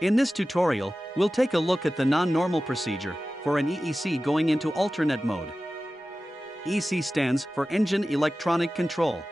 In this tutorial, we'll take a look at the non-normal procedure for an EEC going into alternate mode. EEC stands for Engine Electronic Control.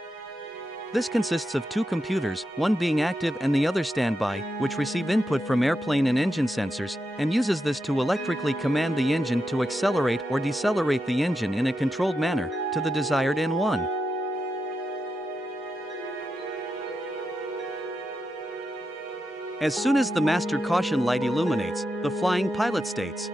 This consists of two computers, one being active and the other standby, which receive input from airplane and engine sensors, and uses this to electrically command the engine to accelerate or decelerate the engine in a controlled manner to the desired N1. As soon as the master caution light illuminates, the flying pilot states,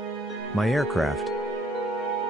My aircraft.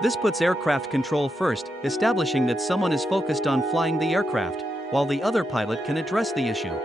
This puts aircraft control first, establishing that someone is focused on flying the aircraft, while the other pilot can address the issue.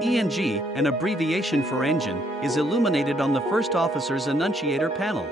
ENG, an abbreviation for engine, is illuminated on the first officer's annunciator panel.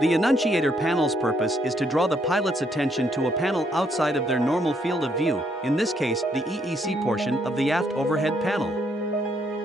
The annunciator panel's purpose is to draw the pilot's attention to a panel outside of their normal field of view, in this case, the EEC portion of the aft overhead panel.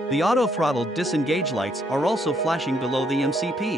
The auto throttle disengage lights are also flashing below the MCP.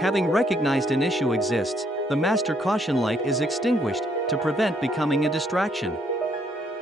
Having recognized an issue exists, the master caution light is extinguished to prevent becoming a distraction.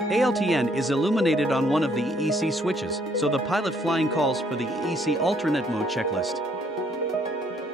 ALTN is illuminated on one of the EEC switches, so the pilot flying calls for the EEC alternate mode checklist.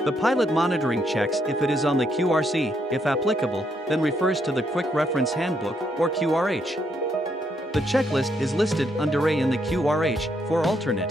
The pilot monitoring checks if it is on the QRC, if applicable, then refers to the Quick Reference Handbook, or QRH. The checklist is listed under A in the QRH for alternate.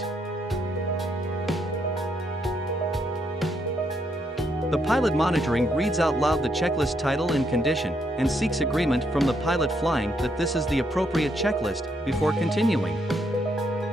The pilot monitoring reads out loud the checklist title and condition and seeks agreement from the pilot flying that this is the appropriate checklist before continuing.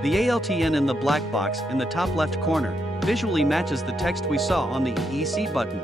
The ALTN in the black box in the top left corner visually matches the text we saw on the EEC button.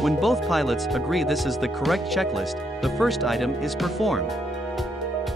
When both pilots agree this is the correct checklist, the first item is performed.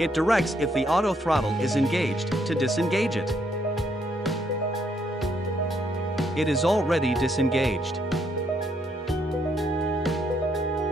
It directs if the auto throttle is engaged to disengage it. It is already disengaged.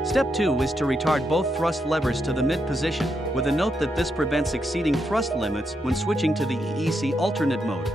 Step 2 is to retard both thrust levers to the mid position, with a note that this prevents exceeding thrust limits when switching to the EEC alternate mode.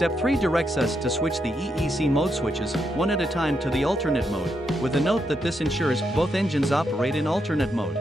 Step 3 directs us to switch the EEC mode switches one at a time to the alternate mode, with a note that this ensures both engines operate in alternate mode.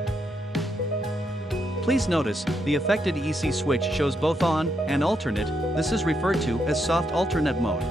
Please notice, the affected EEC switch shows both on and alternate, this is referred to as soft alternate mode.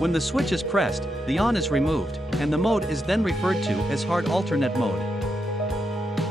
When the switch is pressed, the on is removed, and the mode is then referred to as hard alternate mode.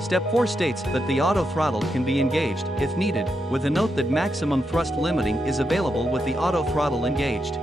Step 4 states that the auto throttle can be engaged, if needed, with a note that maximum thrust limiting is available with the auto throttle engaged.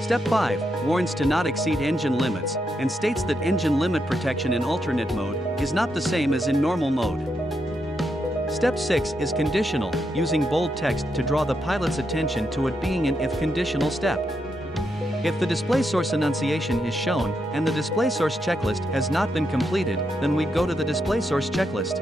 Step 5 warns to not exceed engine limits and states that engine limit protection in alternate mode is not the same as in normal mode. Step 6 is conditional, using bold text to draw the pilot's attention to it being an if conditional step. If the display source annunciation is shown and the display source checklist has not been completed, then we'd go to the display source checklist.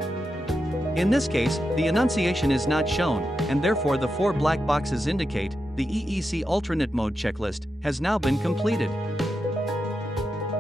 In this case, the annunciation is not shown, and therefore the four black boxes indicate the EEC alternate mode checklist has now been completed.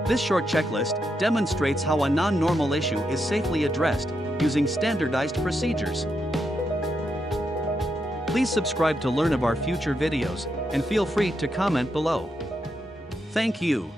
This short checklist demonstrates how a non-normal issue is safely addressed using standardized procedures. Please subscribe to learn of our future videos, and feel free to comment below. Thank you.